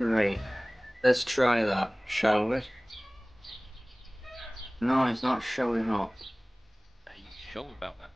Right. Let's try that, shall we? No, it's not showing up. Are you sure about that?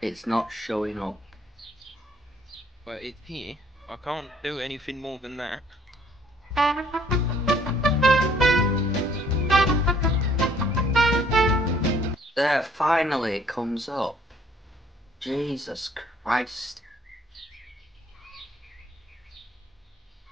It's not showing up. Well, it's here. I can't do anything more than that. There, finally it comes up. Jesus Christ.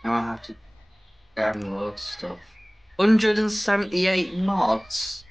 Now I have to download stuff. 178 mods?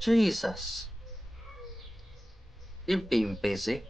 Jesus. You've been busy.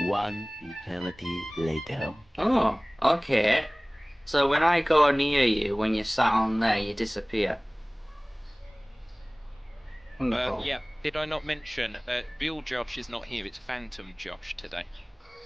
One eternity later. Oh, okay. So when I go near you, when you're sat on there, you disappear. Uh, Wonderful. yeah, did I not mention, uh, real Josh is not here, it's Phantom Josh today.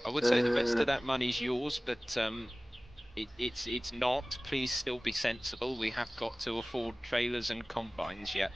I would say the rest Uh. of that money's yours, but um, it, it's it's not. Please still be sensible. We have got to afford trailers and combines yet.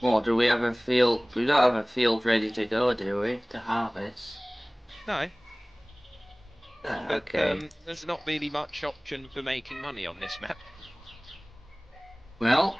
Well, do we have a field? We don't have a field ready to go, do we? To harvest? No, Ah, but okay. um, there's not really much option for making money on this map. Well,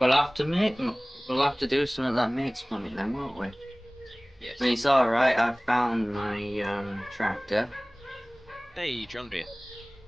we'll have to make. We'll have to do something that makes money then, won't we? Yes. Mean, it's alright, I found my um, tractor. Hey, John Deere.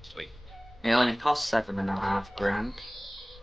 Sweet. It only cost seven and a half grand.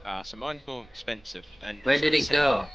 Ah, so mine's more expensive. And Where did it it's go?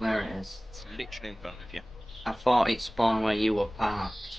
There it is. Literally in front of you. I thought it spawned where you were parked.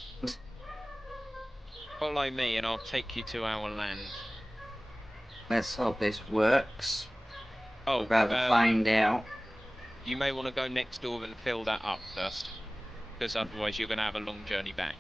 Follow me and I'll take you to our land. Let's hope this works. Oh, We'd rather um, find out. You may want to go next door and fill that up first, because otherwise you're going to have a long journey back.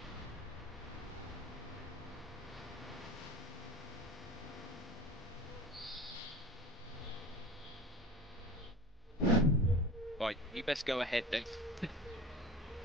Right, you best go ahead then.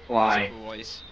Why? Otherwise,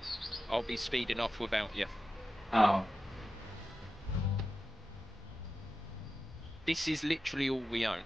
I'll be speeding off without you. Oh. This is literally all we own.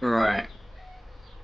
Right.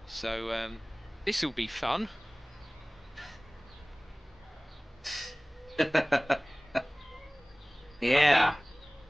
So, um, this will be fun. yeah.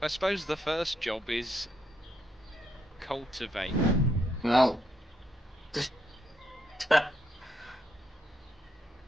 I suppose the first job is cultivate. Well.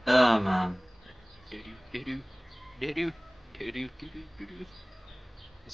oh man. This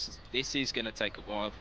is this is gonna take a while.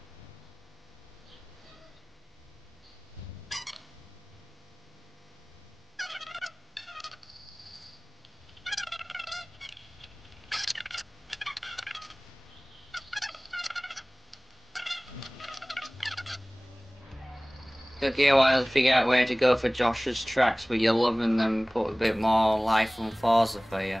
Took you a while to figure out where to go for Josh's tracks, but you're loving them. Put a bit more life on Forza for you.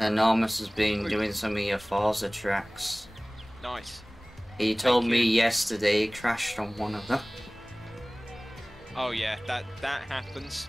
Enormous has been doing some of your Forza tracks. Nice. He told Thank me you. yesterday he crashed on one of them. Oh yeah, that that happens.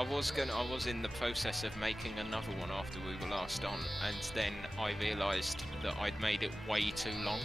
I was gonna I was in the process of making another one after we were last on, and then I realised that I'd made it way too long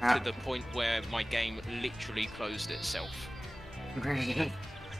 Ah. to the point where my game literally closed itself. you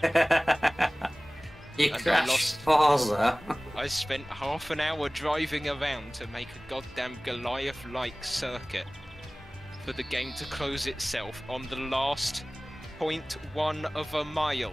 I crashed lost- Forza. I spent half an hour driving around to make a goddamn Goliath-like circuit for the game to close itself on the last point one of a mile.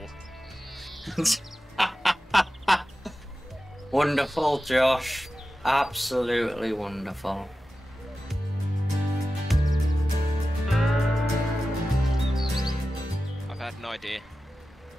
Wonderful, Josh. Absolutely wonderful. I've had an idea.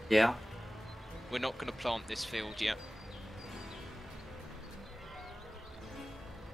Yeah. We're not going to plant this field yet.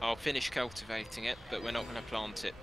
I'll finish cultivating it, but we're not going to plant it.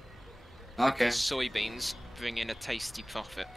Okay. Soybeans bring in a tasty profit.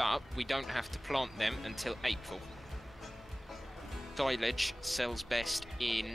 But we don't have to plant them until April. Silage sells best in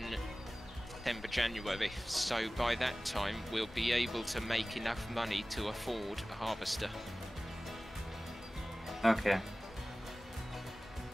December, January, so by that time we'll be able to make enough money to afford a harvester. Okay.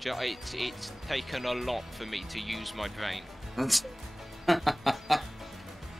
It's, it's taken a lot for me to use my brain.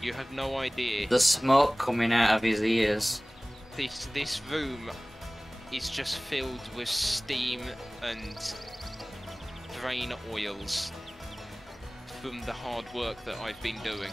You have no idea. The smoke coming out of his ears. This this room is just filled with steam and drain oils from the hard work that I've been doing.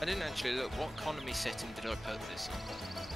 I didn't actually look. What economy setting did I put this on?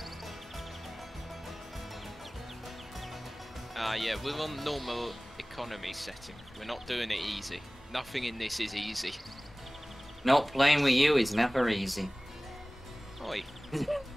Ah, yeah, we're on normal economy setting. We're not doing it easy. Nothing in this is easy. Not playing with you is never easy. Oi.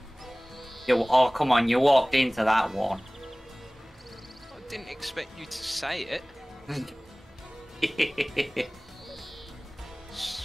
You, oh, come on, you walked into that one. I didn't expect you to say it.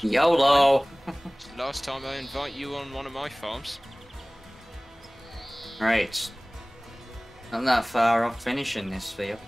YOLO! Last time I invite you on one of my farms. Right. Not that far off finishing this field.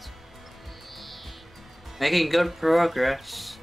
Making good progress.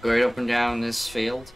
Going up and down this field.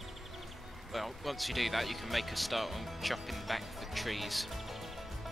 Well, once you do that, you can make a start on chopping back the trees.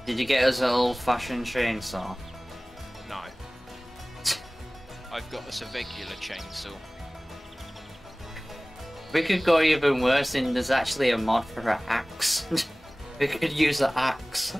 Did you get us an old-fashioned chainsaw? No. I've got us a regular chainsaw. We could go even worse and there's actually a mod for an axe. we could use an axe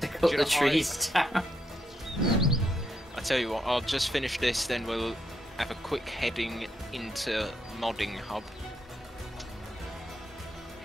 to cut the know, I- trees down. I tell you what, I'll just finish this, then we'll have a quick heading into modding hub.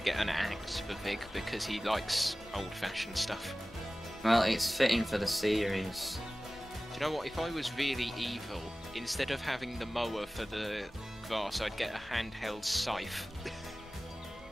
Get an axe for Vig because he likes old-fashioned stuff. Well, it's fitting for the series. Do you know what? If I was really evil, instead of having the mower for the grass, I'd get a handheld scythe.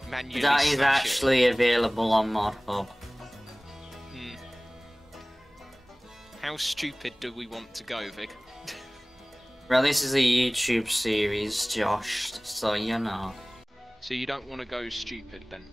Manually That is slash it. actually available on Mod Hub. Hmm. How stupid do we want to go, Vig? Well, this is a YouTube series, Josh, so you know. So you don't want to go stupid then?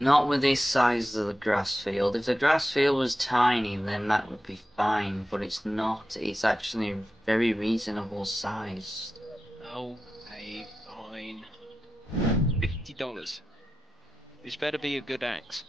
Not with this size of the grass field. If the grass field was tiny, then that would be fine, but it's not. It's actually a very reasonable size. Oh, hey, fine. Fifty dollars. This better be a good axe.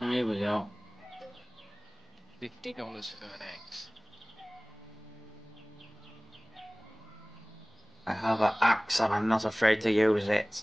Here we go. Fifty dollars for an axe. I have an axe and I'm not afraid to use it.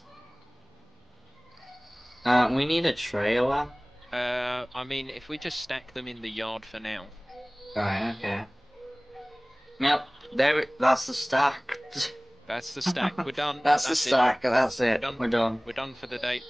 Uh, we need a trailer. Uh, I mean, if we just stack them in the yard for now. Right, okay. Yep, there. it- That's the stack. That's the stack. We're done. That's the it. stack. That's it. Done. We're done. We're done for the day.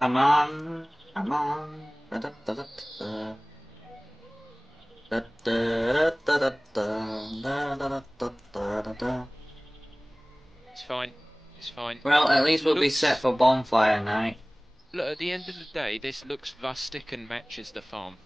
Come on, come on. It's fine. It's fine. Well, at least we'll looks... be set for bonfire night. Look, at the end of the day, this looks rustic and matches the farm.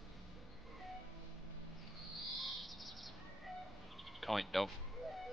Kind of.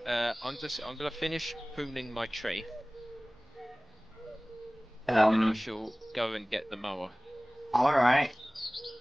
Uh, I'm just. I'm gonna finish pruning my tree. Um, and I um, shall go and get the mower. All right.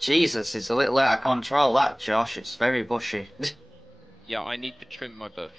Jesus, it's a little out of control, that, Josh. It's very bushy. Yeah, I need to trim my bush.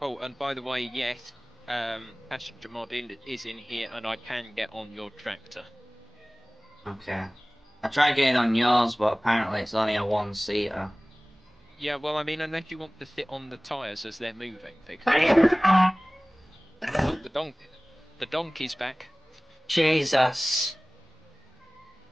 Oh, and by the way, yes, um, passenger mod in, is in here, and I can get on your tractor. okay. I tried getting on yours, but apparently it's only a one-seater. Yeah, well, I mean, unless you want to sit on the tyres as they're moving, Vic. Oh, the donkey. The donkey's back. Jesus.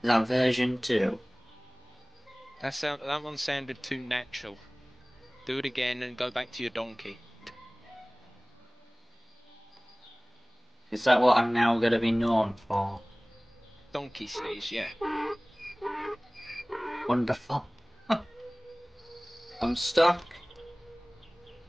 Is that version 2? That sound, that one sounded too natural. Do it again and go back to your donkey. Is that what I'm now going to be known for? Donkey sneeze, yeah. Wonderful. I'm stuck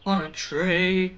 on a tree.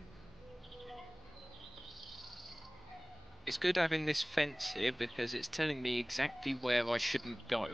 It's good having this fence here because it's telling me exactly where I shouldn't go.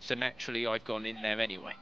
So naturally I've gone in there anyway.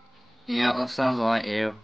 Yeah, that sounds like you.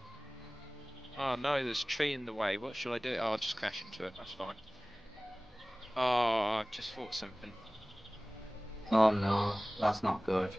Oh no, there's a tree in the way. What should I do? Oh, I'll just crash into it. That's fine. Oh, I just thought something. Oh no, that's not good.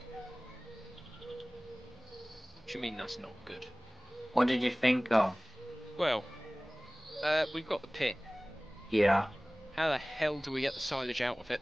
What do you mean that's not good? What did you think of? Well, uh, we've got the pit. Yeah, How the hell do we get the silage out of it?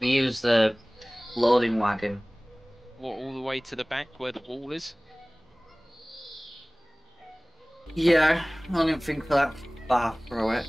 we use the loading wagon. What, all the way to the back where the wall is? Yeah, I didn't think that far through it.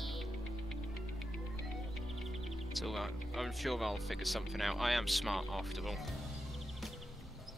It's alright. Uh, I'm sure I'll figure something out. I am smart after all.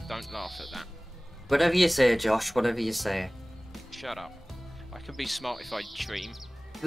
Don't laugh at that. Whatever you say, Josh, whatever you say. Shut up. I can be smart if I dream.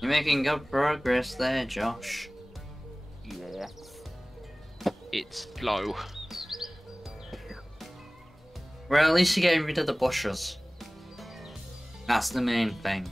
You're making good progress there, Josh. Yeah. It's slow. Well, at least you're getting rid of the bushes. That's the main thing.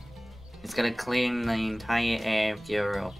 It's gonna clean the entire area up.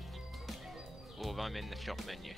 Or I'm in the shop menu.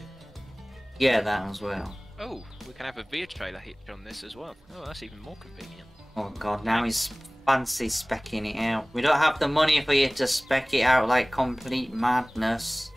Yeah, that as well. Oh, we can have a beer trailer hitch on this as well. Oh, that's even more convenient. Oh god, now he's fancy specking it out. We don't have the money for you to spec it out like complete madness.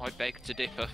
I beg to differ.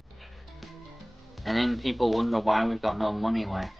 And then people wonder why we've got no money left.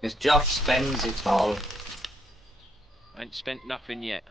Because Josh spends it all. I ain't spent nothing yet.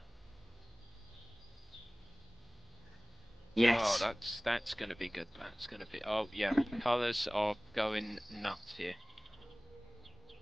Yes. Oh, that's that's gonna be good. That's gonna be. Oh yeah, colours are going nuts here.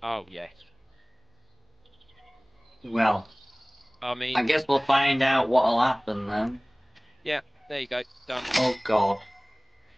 Oh yes. Well, I mean, I guess we'll find out what'll happen then. There you go, done. Oh god.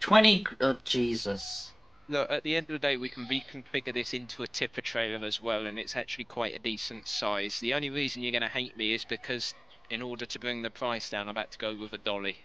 20. Oh, Jesus. Look, at the end of the day, we can reconfigure this into a tipper trailer as well, and it's actually quite a decent size. The only reason you're gonna hate me is because, in order to bring the price down, I've had to go with a dolly.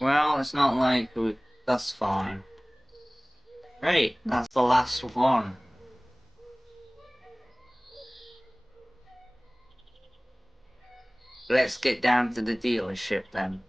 Well, it's not like we. That's fine. Great, that's the last one. Let's get down to the dealership then.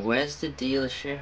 Where's the dealership?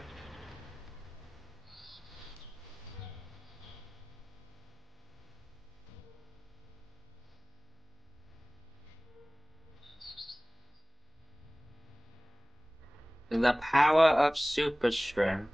The power of super strength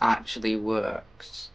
actually works.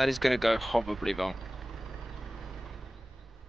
That is gonna go horribly wrong.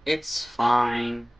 It's fine.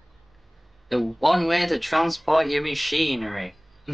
The one way to transport your machinery.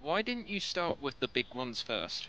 Why didn't you start with the big ones first?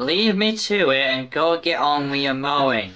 Leave me to it and go get on with your mowing.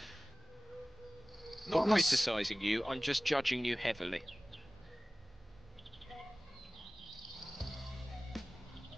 Not criticising you, I'm just judging you heavily.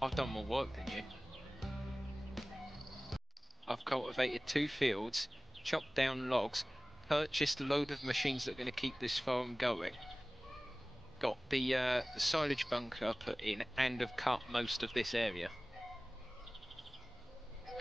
I've done more work than you. I've cultivated two fields, chopped down logs, purchased a load of machines that are going to keep this farm going, got the, uh, the silage bunker put in, and have cut most of this area.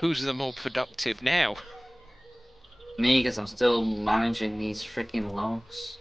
Who's the more productive now? Me, because I'm still managing these freaking logs.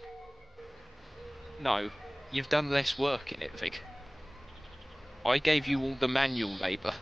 No, you've done less work in it, Vic. I gave you all the manual labour.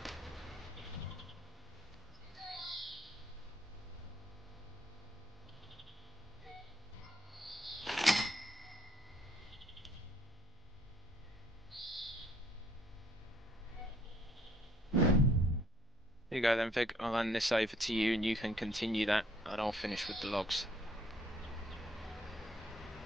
Here you go then, Vic. I'll hand this over to you and you can continue that, and I'll finish with the logs.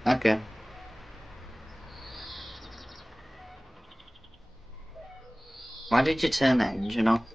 Okay. Why did you turn that engine off?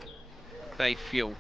They fuel.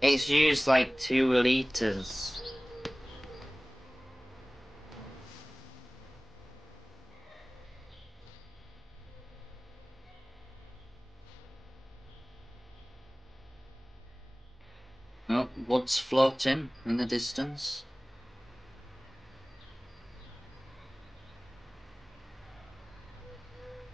It's used like two liters. Wood's floating in the distance.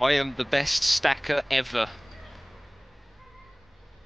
I am the best stacker ever.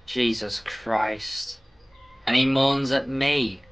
Jesus Christ. And he moans at me.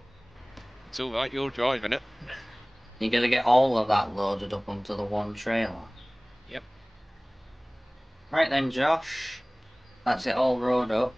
It's alright, you're driving it. You're gonna get all of that loaded up onto the one trailer. Yep. Right then, Josh. That's it all rolled up.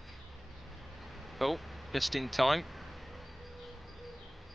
Cool, just in time.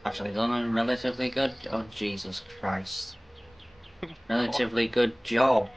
Actually done a relatively good. Oh Jesus Christ! Relatively good job.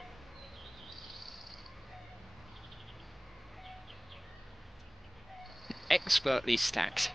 Expertly stacked.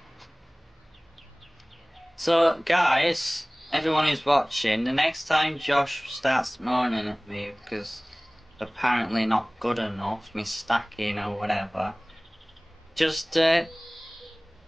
So, guys, everyone who's watching, the next time Josh starts moaning at me because apparently not good enough, me stacking or whatever, just uh,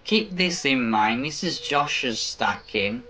keep this in mind. This is Josh's stacking.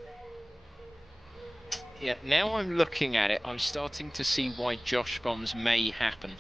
Yeah, now I'm looking at it, I'm starting to see why Josh bombs may happen.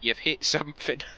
You've hit something.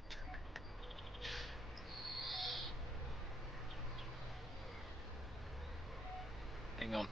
Hang on.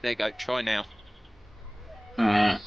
There you go, try now. Alright.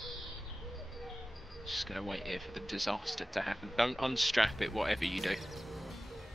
Just gonna wait here for the disaster to happen. Don't unstrap it, whatever you do.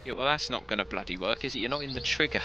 Yeah, well that's not gonna bloody work, is it? You're not in the trigger.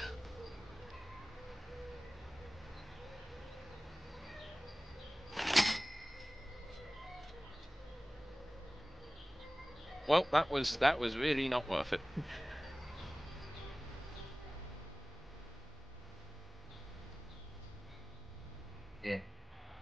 Well, that was that was really not worth it.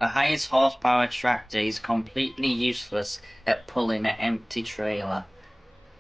A highest horsepower tractor is completely useless at pulling an empty trailer.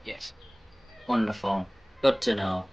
Yes. Wonderful. Good to know.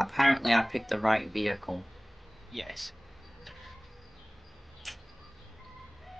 Apparently, I picked the right vehicle. Yes.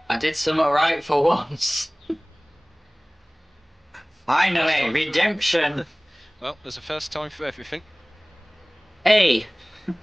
I did something right for once. Finally, redemption. Well, there's a first time for everything. Hey,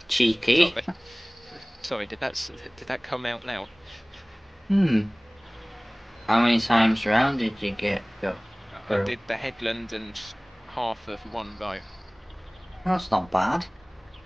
cheeky. Sorry. Sorry, did that did that come out loud? Hmm. How many times round did you get? Go. I did the headland and half of one row. That's not bad.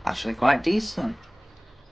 Actually, quite decent.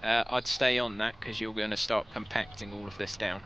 Uh, I'd stay on that because you're going to start compacting all of this down.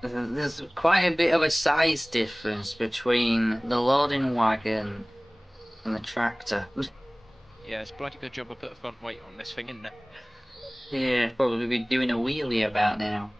There's quite a bit of a size difference between the loading wagon and the tractor. Yeah, it's a bloody good job I put a front weight on this thing, isn't it? Yeah, probably be doing a wheelie about now.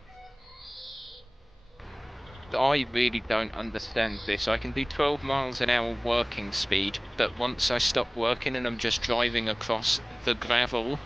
I really don't understand this. I can do 12 miles an hour working speed, but once I stop working and I'm just driving across the gravel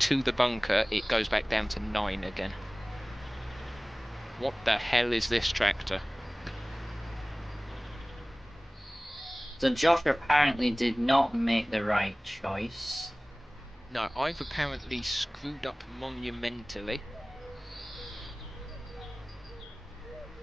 to the bunker, it goes back down to 9 again. What the hell is this tractor? So Josh apparently did not make the right choice. No, I've apparently screwed up monumentally.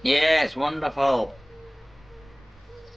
Yeah, it's wonderful.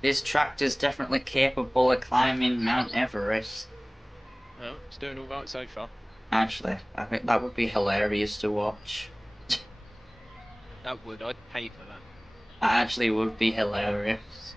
This tractor's definitely capable of climbing Mount Everest. Oh, it's doing alright so far. Actually, I think that would be hilarious to watch. That would, I'd pay for that. That actually would be hilarious.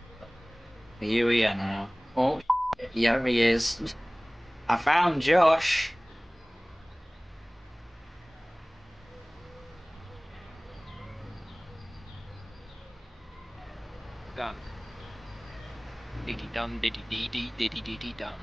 Here we are now. Oh, yeah, he is. I found Josh. Done. Diddy dum, diddy dee dee, diddy dee dee dum.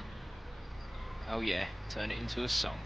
Oh yeah, turn it into a song.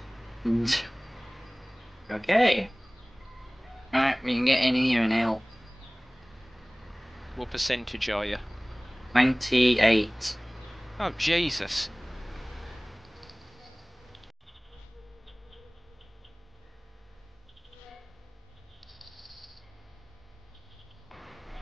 okay. Alright, we can get in here and out. What percentage are you? 28. Oh Jesus!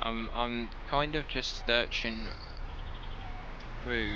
I'm I'm kind of just searching through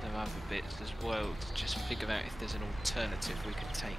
the other bits as well to just figure out if there's an alternative we could take.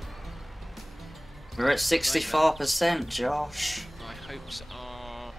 We're at 64%, Josh. My hopes are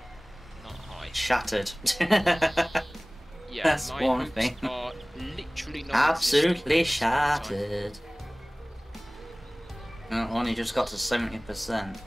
not high. Shattered. Yeah, That's one thing. literally Absolutely shattered. Only just got to 70%.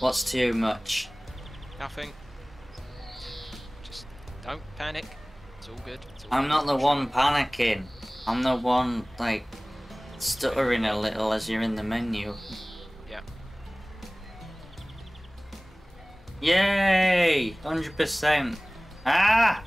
What's too much? Nothing. Just don't panic. It's all good. It's all I'm good. not the one panicking. I'm the one, like, stuttering a little as you're in the menu. Yeah. Yay! 100%. Ah!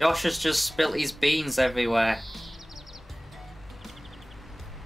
Josh has just spilt his beans everywhere.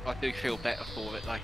I do feel better for it though.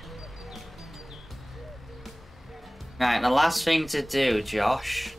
Right, the last thing to do, Josh,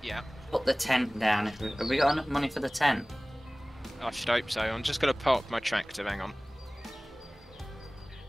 Yeah. put the tent down. Have we- Have we got enough money for the tent? I should hope so. I'm just gonna park my tractor. Hang on.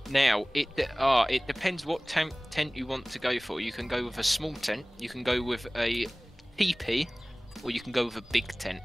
Now it ah it depends what tent tent you want to go for. You can go with a small tent. You can go with a teepee, or you can go with a big tent.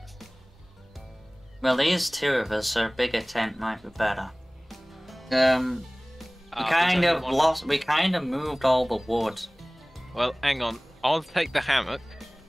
Well, these two of us, so a bigger tent might be better. Um, we Ah, kind of lost. We kind of moved all the wood. Well, hang on. I'll take the hammock.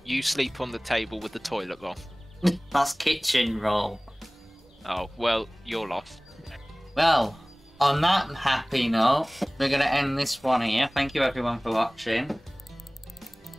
You sleep on the table with the toilet roll. That's kitchen roll. Oh well, you're lost. Well, on that happy note, we're gonna end this one here. Thank you everyone for watching,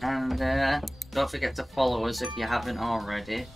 and uh, don't forget to follow us if you haven't already.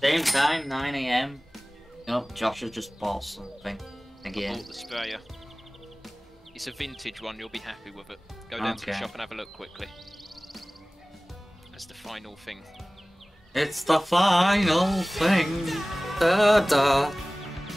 Same time, 9 a.m. Oh, Josh has just bought something again. Bought the sprayer. It's a vintage one. You'll be happy with it. Go down to the shop and have a look quickly. That's the final thing. It's the final thing. Da da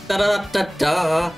da da da da.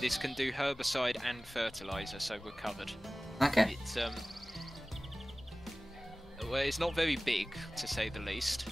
This can do herbicide and fertilizer, so we're covered. Okay. It's um, well, it's not very big to say the least.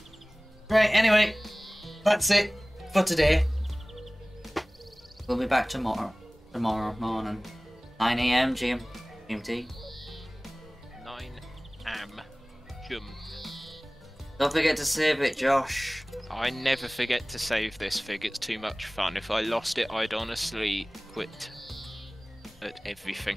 Right. Anyway, that's it for today. We'll be back tomorrow. Tomorrow morning, 9 a.m. GM GMT. Nine am jum. Don't forget to save it, Josh. I never forget to save this fig. It's too much fun. If I lost it, I'd honestly quit at everything.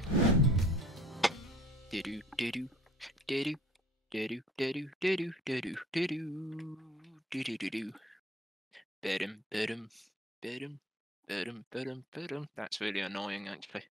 That's really annoying, actually.